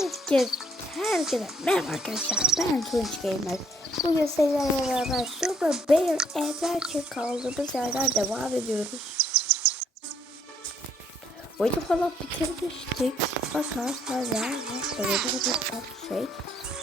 Herkes, herkese merhaba arkadaşlar ben Tunç Gamer. Bugün sizlerle beraber Super Bear Adventure kaldığımız yerden devam ediyoruz. Oyunu falan bitirmiştik. Fakat hala öyle bir şey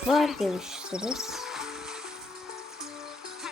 var demiştiniz.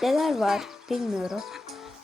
Neler var bilmiyorum.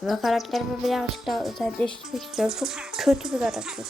Ve karakterimi birazcık daha özelleştirmek istiyorum. Çok kötü bir karakter.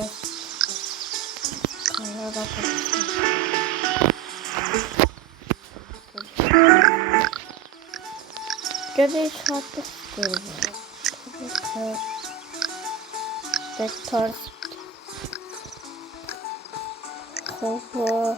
Burada kamera bakalım. Göbeği şartlı ki. Vektör. Hoho.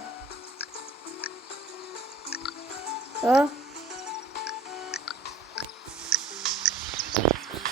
Ah.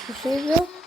Bir şey yok.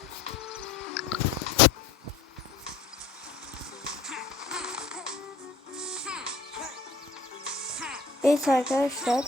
Evet arkadaşlar.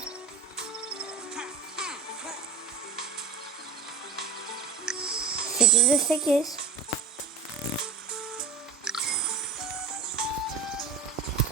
Sekizde sekiz.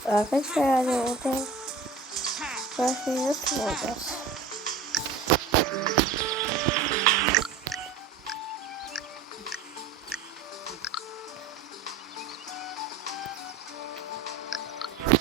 Arkadaşlar yani orada başlayı nasıl olacağız?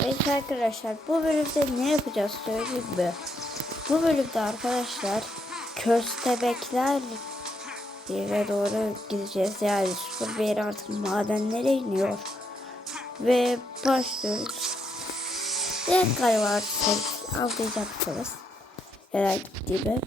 Evet arkadaşlar bu bölümde ne yapacağız söyleyeyim mi? Bu bölümde arkadaşlar köstebekler yere doğru gideceğiz. Yani bir yere artık madenlere iniyor. Ve başlıyoruz. Ne galiba artık anlayacaksınız. Herhangi gibi.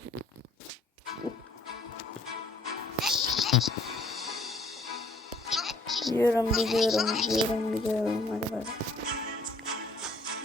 Biliyorum, biliyorum, biliyorum, biliyorum. Hadi bakalım.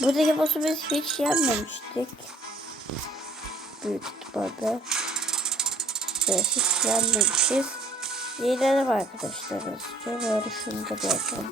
Buradaki boss'u biz hiç yenmemiştik. Büyük ihtimalle. Evet, hiç yenmemişiz. Yenelim arkadaşlar. Böyle şunu da yapalım.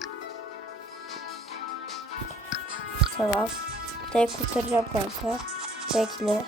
Tamam. Tek kurtaracağım kanka. Bekle.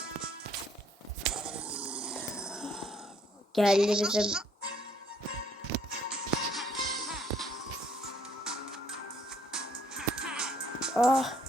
Geldi bizim Ah.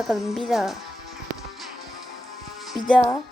Bakalım bir daha. Bir daha.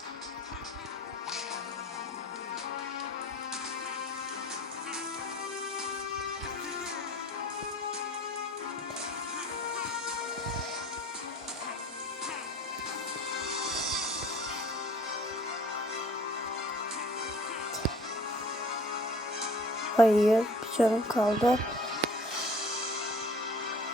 Hayır, bir canım kaldı.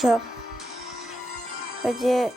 Şu. Hadi.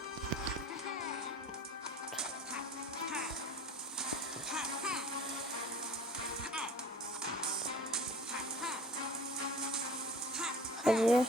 Hadi.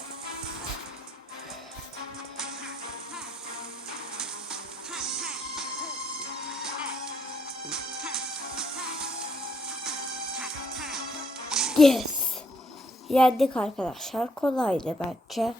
Yes. Yendik arkadaşlar. Kolaydı bence.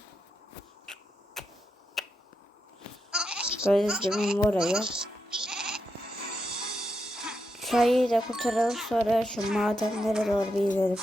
Gibi orayı. Çayı da kurtaralım sonra şu madenlere doğru bir gidelim.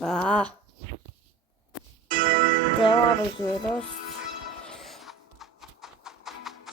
Ah. Devam ediyoruz.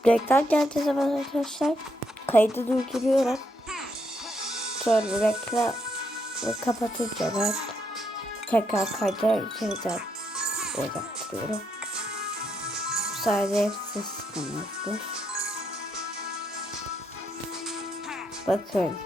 Reklam geldiği zaman arkadaşlar kaydı durduruyorum. Sonra reklam kapatınca ben tekrar kayda yeniden oynattırıyorum. Bu sayede hepsi. Bakın.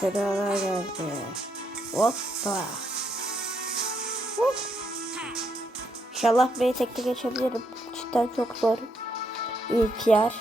Kralar geldi. Hoppa. Hop. İnşallah beni tekte geçebilirim. Cidden çok zor. İlk yer.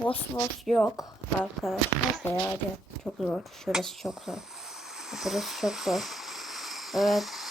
Boss boss yok arkadaşlar. Yani çok zor. Şurası çok zor. Burası çok zor. Evet.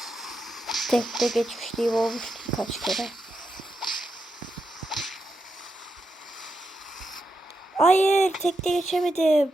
Tekte geçmişliğim olmuştu kaç kere. Hayır tekte geçemedim.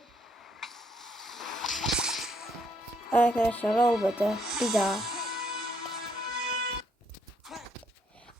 Arkadaşlar olmadı. Bir daha.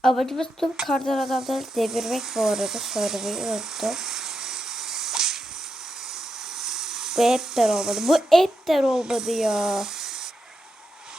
Amacımız tüm kardan adamları devirmek bu arada söylemeyi unuttum. Bu hepten olmadı. Bu hepten olmadı ya.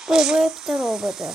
Bu, bu hepten olmadı.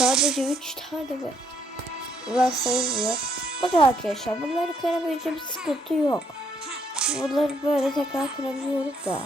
Sadece 3 tane mi? Ulan sayılmıyor. Bakın arkadaşlar bunları kıramayınca bir sıkıntı yok. Bunları böyle tekrar kırabiliyorum da.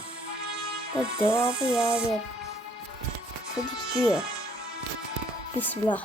Da devamı yani. Hadi gidiyor. Bismillah.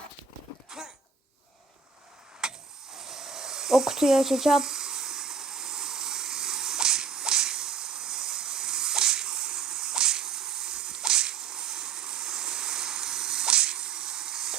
O kutuyu açacağım.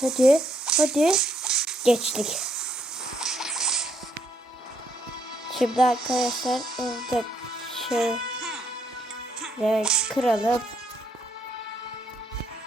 Hadi, hadi. Geçtik. Şimdi arkadaşlar orada şey kıralım.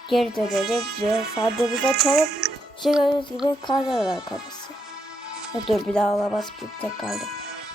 Geri dönelim ve sandığımızı açalım. İşte gördüğünüz gibi kardan var dur bir daha alamaz bir tek kaldı.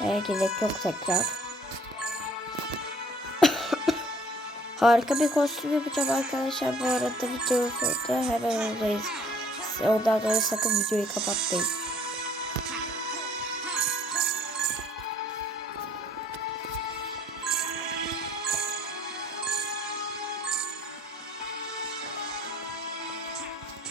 Ee, gerek yok tekrar. Harika bir kostüm yapacağım arkadaşlar. Bu arada video sonunda hemen oradayız. Ondan sonra sakın videoyu kapatmayın.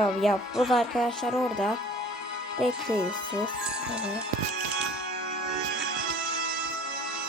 Tamam yap. Bu arkadaşlar orada. Bekleyin siz. Evet.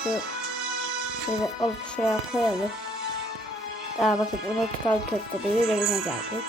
Şu şöyle alıp şuraya koyalım. Aa bakın unutkan köfteyi evine geldik.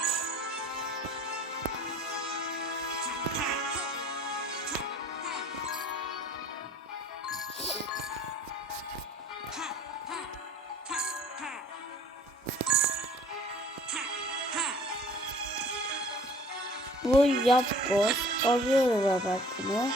Boz. Alıyorum ben bunu.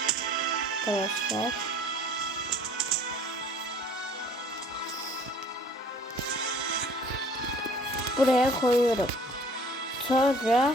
Arkadaşlar. Buraya koyuyorum. Sonra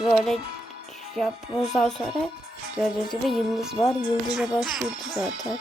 böyle yapmazdan sonra gördüğünüz gibi yıldız var. Yıldız'a başlıyordu zaten.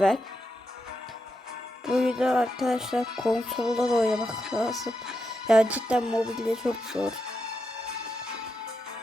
Bak. Arkadaşlar konsoldan oynamak lazım. Ya cidden mobilde çok zor.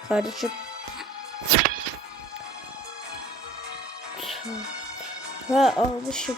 Kardeşim. Ha almışım.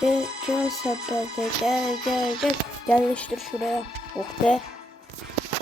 Gel, gel sen bende gel gel gel. Yerleştir şuraya. Oh be.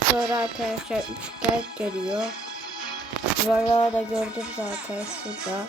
Sonra arkadaşlar üçgen geliyor. Yuvarlağı da gördüm zaten şurada.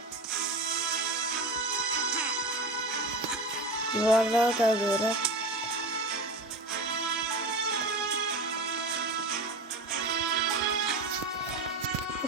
Yuvarlağı da alıyorum.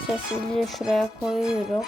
Sesini şuraya koyuyorum.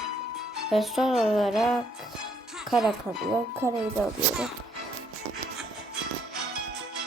Ve son olarak kara kalıyor. Karayı da alıyorum.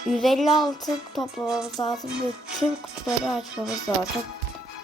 156 toplamamız lazım ve tüm kutuları açmamız lazım.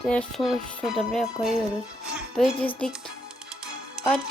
Ve sonuçta da buraya koyuyoruz. Böyle dizdik. Aç.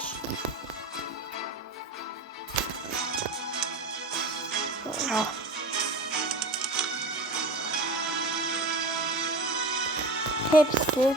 Hepsi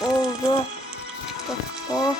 oldu. Oh, oh.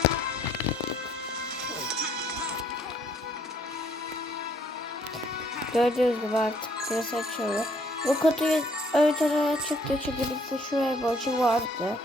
Gördüğünüz gibi artık burası açıldı. Bu kutuyu önceden çıktı çünkü bizde şu emoji vardı.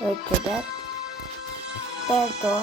Önceden. Nerede o?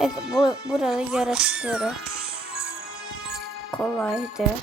Evet bu, buranın yaratıkları. Kolaydı.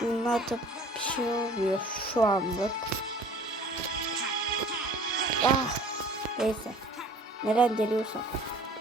Bunlarda bir şey oluyor şu anlık. Ah, neyse. Neden geliyorsa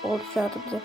olacağı bize.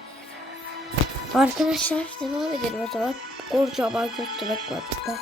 Arkadaşlar devam edelim o zaman. Kocaman köstebek var burada.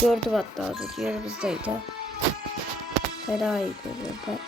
Gördüm hatta az önce yanımızdaydı. Fena iyi görüyorum ben.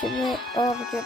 Şimdi abicim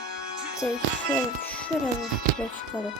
seni şöyle şuraya üstüne çıkalım.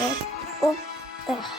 Evet. Hop. Ah.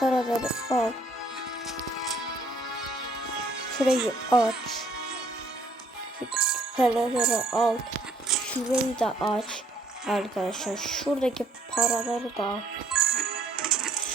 Paraları al. Şurayı aç. Paraları al. Şurayı da aç. Arkadaşlar şuradaki paraları da al.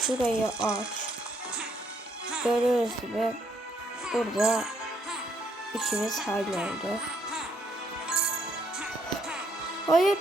Şurayı aç. Görüyoruz gibi burada işimiz halloldu. Hayır.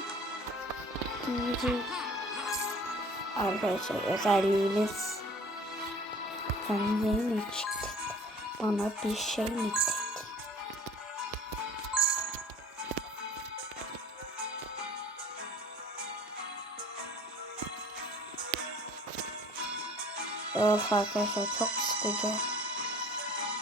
Arkadaşlar özelliğimiz sen ne mi çıktı? Bana bir şey mi dedin? Of arkadaşlar çok sıkıcı.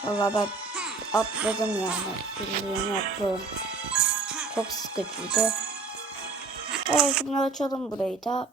Valla ben atladım yani. Bildiğini atladım. Çok sıkıcıydı. Evet şimdi açalım burayı da.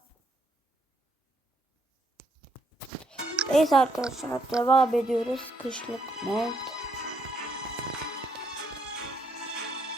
Neyse arkadaşlar devam ediyoruz. Kışlık mod.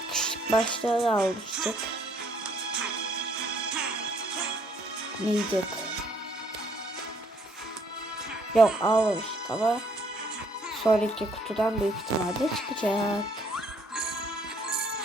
Kışlık başlığı almıştık. Miydik? Yok almamıştık ama sonraki kutudan büyük ihtimalle çıkacak.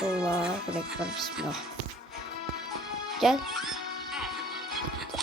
Allah reklam bismillah. Gel.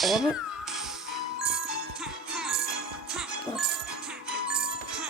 Onu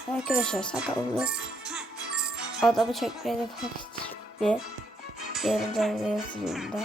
Arkadaşlar sakallı adamı çekmeye vakit bir yerden yazılımda.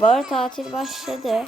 Var tatil başladı.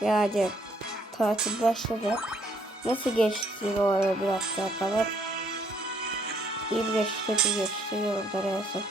Yani tatil başladı. Nasıl geçti bu arada bir hafta kadar? Bir geçti, kötü geçti yorumlara yazın.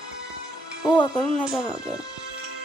Bu bakalım neden oluyor?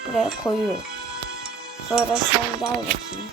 Buraya koyuyorum. Sonra sen gel bakayım.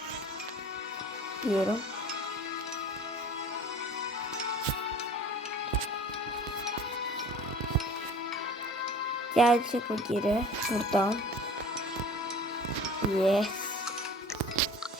Diyorum. Gelecek o geri. Buradan. Yes.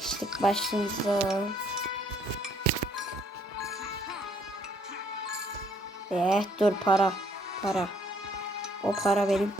İşte başımıza. Eh dur para. Para. O para benim.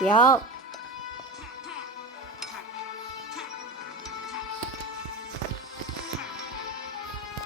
Ya.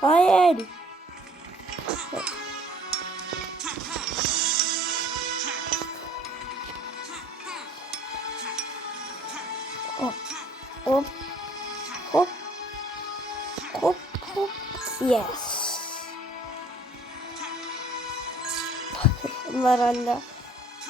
Hayır.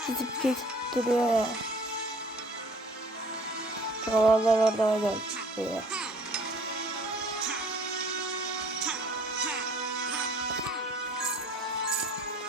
Gidip gidip duruyor ya. Havalar orada öyle çıkıyor.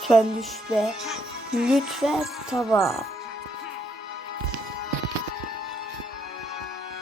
Lütfen düşme. Lütfen tamam.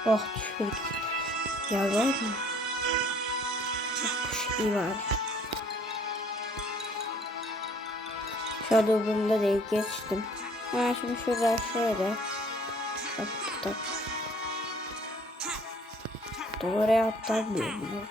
Oh düşürdük. Ya var mı? Kuş iyi var. An umurumda değil geçtim. Ha şimdi şurada şöyle. Bak burada. Doğruya atlamıyorum. bunu.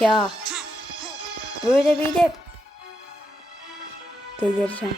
Ya. Böyle bir de delireceğim.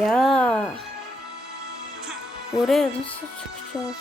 Ya. Oraya nasıl çıkacağız?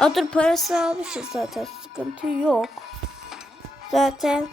Aa dur parası almışız zaten. Sıkıntı yok. Zaten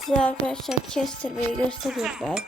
size arkadaşlar kestirmeyi gösteriyorum ben.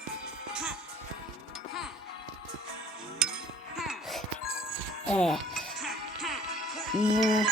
Ee, Ne?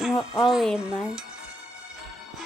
Bunu alayım ben.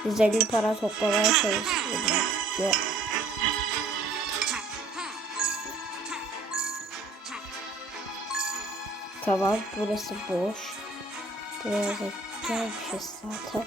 150 para toplamaya. Ya. Tamam burası boş. Buraya da gelmişiz zaten.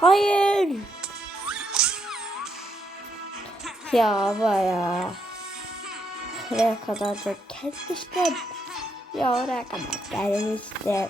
Hayır. Ya baya. Oraya kadar da gelmiştim. Ya oraya kadar gelmiştim.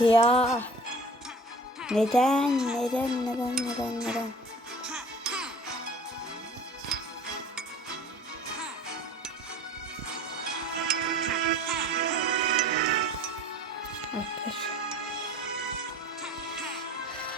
Ya. Neden? Neden? Neden? Neden? Neden?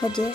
Hadi.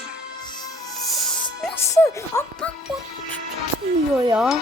Nasıl? Atmak tutmuyor ya.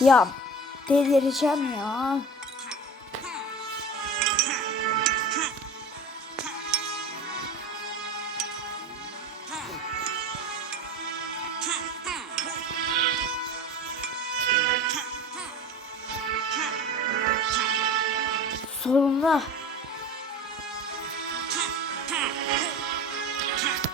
Ya delireceğim ya.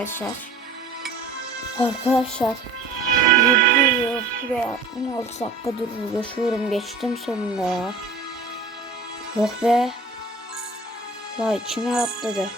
Arkadaşlar. Arkadaşlar. Buraya 16 dakikadır uğraşıyorum. Geçtim sonunda ya. Yok be. Ya içime atladı.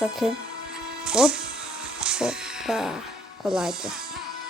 Bakın. Hop. Hoppa. Kolaydı.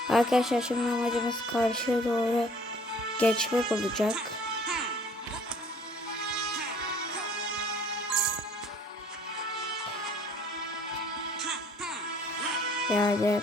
Arkadaşlar şimdi amacımız karşıya doğru geçmek olacak. Yani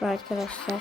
Bu arkadaşlar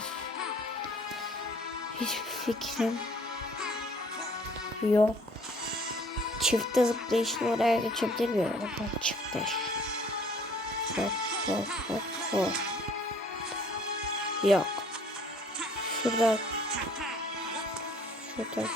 hiçbir fikrim yok. Çifte zıplayışla oraya geçebilir miyim? Oradan çifte. Hop hop hop hop. Yok. Şurada şurada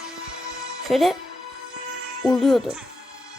şöyle oluyordu.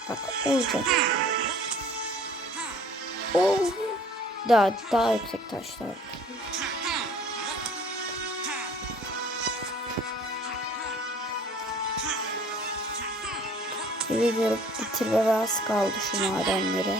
Bak olacak. Daha daha yüksek taşlar. Biliyorum bitirmeme az kaldı şu madenleri.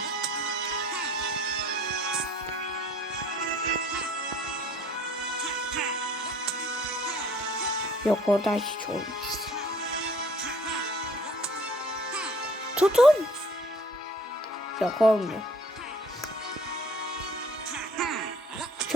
Yok oradan hiç olmaz. Tutun. Yok olmuyor.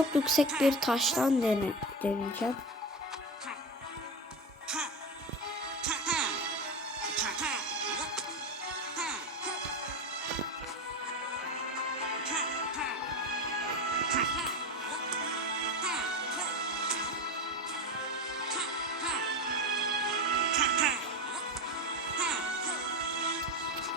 Çok yüksek bir taştan dene, deneyeceğim.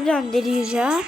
Şuradan deneyeceğim.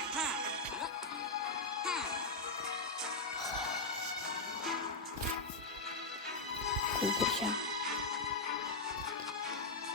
Delireceğim.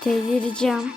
Delireceğim.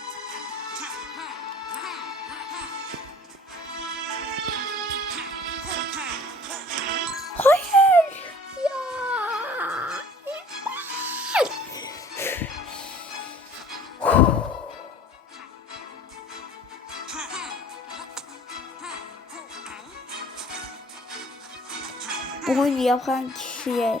Yapan kişiye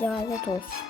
lanet olsun.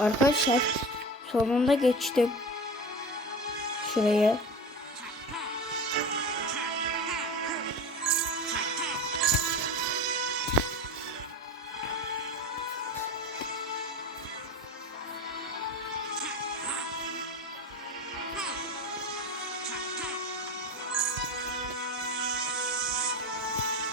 Arkadaşlar sonunda geçtim. Şuraya.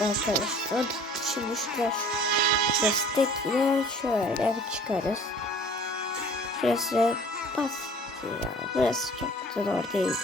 Arkadaşlar şimdi şuraya destekle şöyle bir çıkarız. Şurası bas ya. Burası çok zor değil.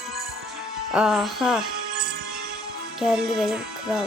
Aha. Geldi benim kral.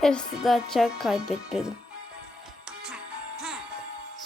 Hepsinden çok kaybetmedim.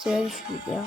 Şöyle şuydu ya.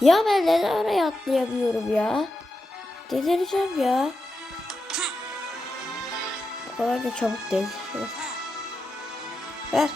Ya ben neden oraya atlayamıyorum ya? Delireceğim ya. Bu kadar da çabuk değil. Ver.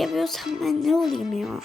Atlayamıyorsam ben ne olayım ya?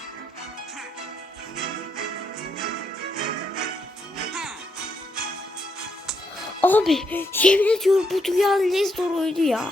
Abi yemin ediyorum bu dünyanın en zor oyunu ya.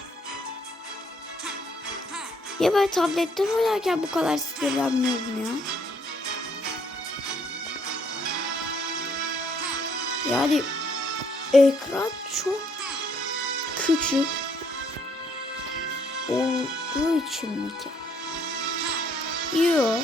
Ya ben tabletten oynarken bu kadar sinirlenmiyorum ya. Yani ekran çok küçük olduğu için mi ki? Yok.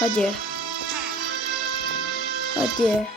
Hadi. Hadi.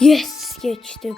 Yes geçtim.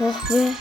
Oh be.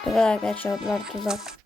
Bu kadar arkadaşlar bunlar tuzak.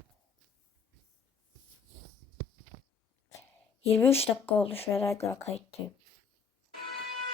23 dakika oldu an hala kayıttayım.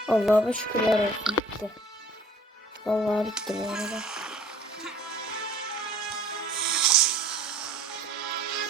Allah'a şükürler olsun bitti. Vallahi bitti bu arada.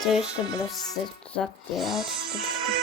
Demiştim burası tuzak diye. Artık düştüm.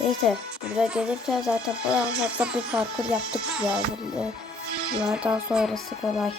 Neyse buraya gelirken zaten bayağı fazla bir parkur yaptık ya. Bunlardan sonrası kolay.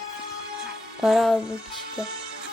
Para almak işte.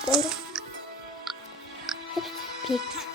Böyle. Hepsi küçük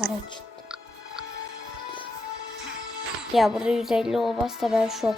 para çıktı. Ya burada 150 olmazsa ben şok.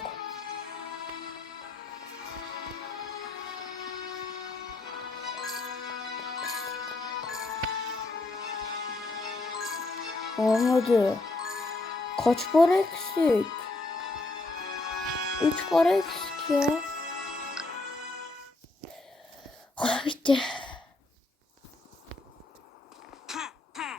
Olmadı. Kaç para eksik? 3 para eksik ya. Ah bitti.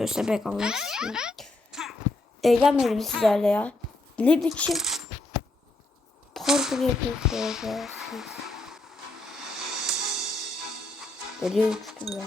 Köstebek Allah aşkına. Eğlenmedim sizlerle ya. Ne biçim parkur yapıyorsunuz ya siz. Nereye uçtum ya?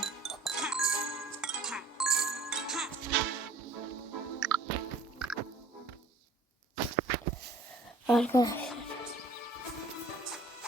Arkadaşlar.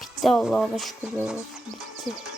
Bitti Allah'a şükürler olsun. Bitti.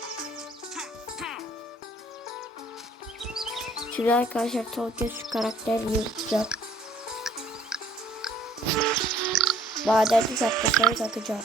Şimdi arkadaşlar kez şu karakteri yürüteceğim. Madenci şapkasını takacağım.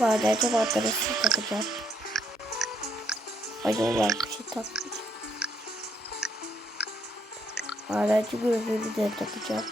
Madenci maddesini takacağım. Acaba var bir şey takmayacağım. Madenci gözlüğünü de takacağım.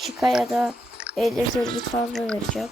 Şikaya da elde bir kazma vereceğim.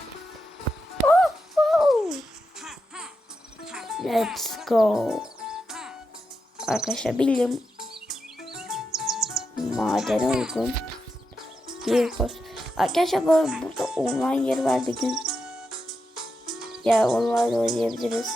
Oh. Let's go. Arkadaşlar bildim. Madene uygun. Bir kos. Arkadaşlar bu burada online yeri var bir gün. Ya online oynayabiliriz.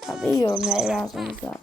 Tabii yorumlara yazmamız lazım.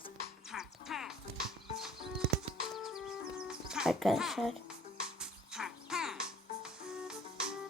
Arkadaşlar.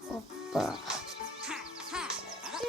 Hoppa.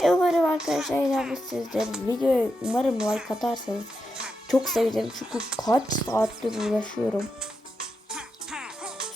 Umarım arkadaşlar eğlenmişsinizdir. Videoya umarım like atarsanız çok sevinirim. Çünkü kaç saattir uğraşıyorum.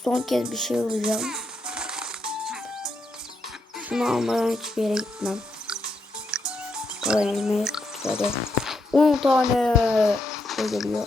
Son kez bir şey alacağım. Şunu almadan hiçbir yere gitmem. Kolay elime tutmadı. 10 tane şey geliyor.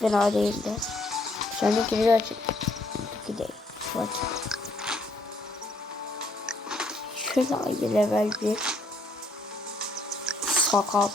Fena değildi. Sendeki bir açık. Şu açık. Şöyle level bir sakal.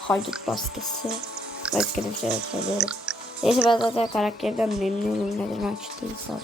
Haydut baskısı. Başka bir şey söylüyorum. Neyse ben zaten karakterden memnunum neden açtıysam.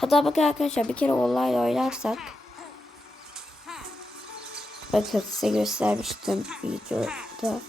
Hatta bakın arkadaşlar bir kere online oynarsak Bakın size göstermiştim videoda.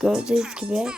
Gördüğünüz gibi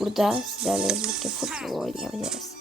burada sizlerle birlikte futbol oynayabiliriz.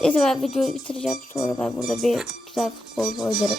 Neyse ben videoyu bitireceğim. Sonra ben burada bir güzel futbol oynarım.